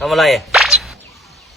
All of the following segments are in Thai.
ทำอะไร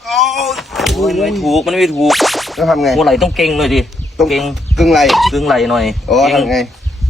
โอ้ยโอ้ยไม่ถูกมันไม่ถูกแล้วทำไงหัวไหล่ต้องเก่งหน่อยดิต้องเก่งกึ่งไหลกึ่งไหล่หน่อยอ๋อเก่งทำไง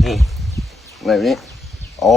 นี่ไหลแบบนี้โอ้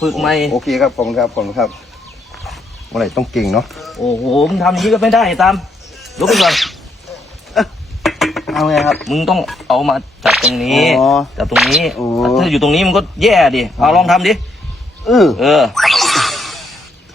ฝึกไหมโอเคครับผมครับผมครับเมื่ไหร่ต้องเก่งเนาะโอ้โหมึงทำอย่างนี้ก็ไม่ได้ตามยกขึ้นก่อนเอาไงครับ มึงต้องเอามาจับตรงนี้จับตรงนี้ถ้าอยู่ตรงนี้มันก็แย่ดิเอาลองทำดิเออเออ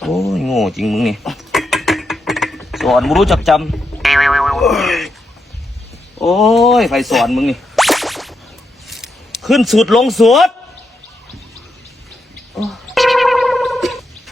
โอ้ยโง่จริงมึงนี่สอนไม่รู้จักจำโอ้ยใครสอนมึงนี่ ขึ้นสุดลงสุดโอ้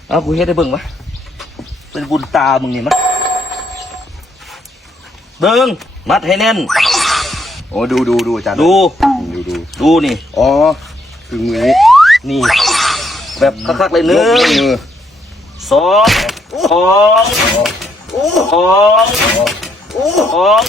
เอากูเฮ็ดได้เบิ่งมะเป็นบุญตามึงนี่มะเบิ่งมัดให้แน่น โอ้ดูดูดูอาจารย์ดู ดูดูดูนี่ อ๋อถึงมือนี้นี่ แบบคักๆเลยหยนึ่กงมือ สองสองสองสอง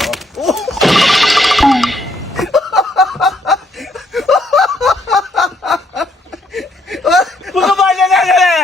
มึงก็มาแน่ๆเลย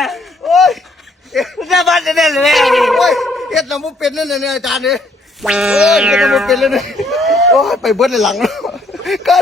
โอ้ยมึงก็มาแน่ๆเลยโอ้ยเอ็ดเราไม่เป็นเลยเนี่ยอาจารย์เนี่ยโอ้ยเฮ็ดเราไม่เป็นเลยเนี่ยโอ้ยไปเบิ้ลในหลังแล้วก็